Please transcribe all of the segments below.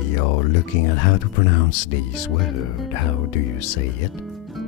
we are looking at how to pronounce this word. How do you say it?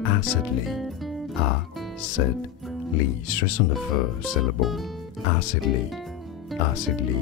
Acidly. Acidly. Stress on the first syllable. Acidly. Acidly.